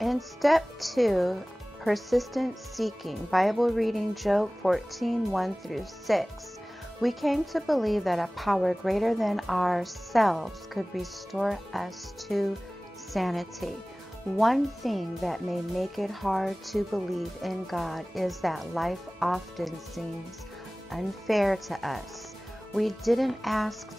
In step two, persistent seeking, Bible reading Job 14 1 through 6, we came to believe that a power greater than ourselves could restore us to sanity. One thing that may make it hard to believe in God is that life often seems unfair to us. We didn't ask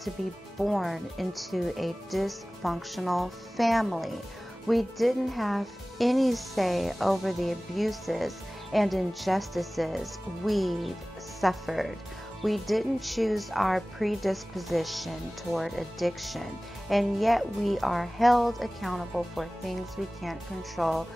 to be born into a dysfunctional family. We didn't have any say over the abuses and injustices we've suffered. We didn't choose our predisposition toward addiction, and yet we are held accountable for things we can't control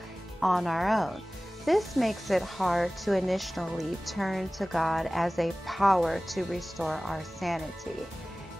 on our own. This makes it hard to initially turn to God as a power to restore our sanity.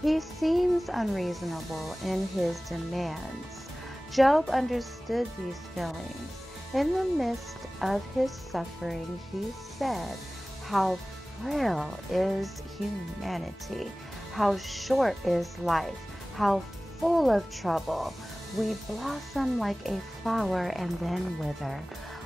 He seems unreasonable in his demands. Job understood these feelings. In the midst of his suffering, he said, How frail is humanity! How short is life! How full of trouble! We blossom like a flower and then wither.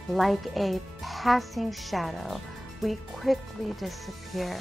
Like a passing shadow, we quickly disappear.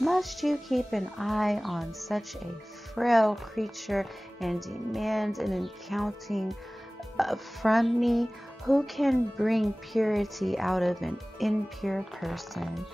Must you keep an eye on such a frail creature and demand an accounting uh, from me? Who can bring purity out of an impure person?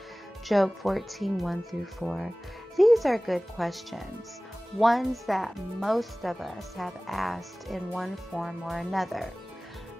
Job 14 1 through 4. These are good questions, ones that most of us have asked in one form or another.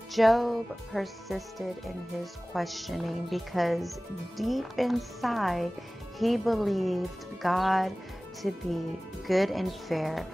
Job persisted in his questioning because deep inside he believed God to be good and fair,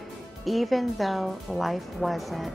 even though life wasn't.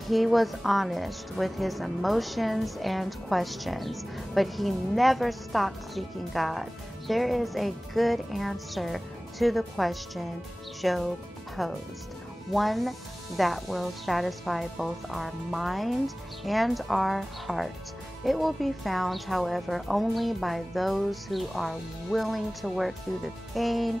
He was honest with his emotions and questions, but he never stopped seeking God. There is a good answer to the question Job posed, one that will satisfy both our mind and our heart. It will be found, however, only by those who are willing to work through the pain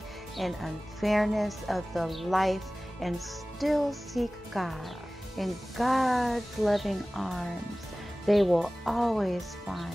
and unfairness of the life and still seek God. In God's loving arms, they will always find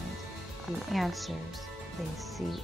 the answers they seek.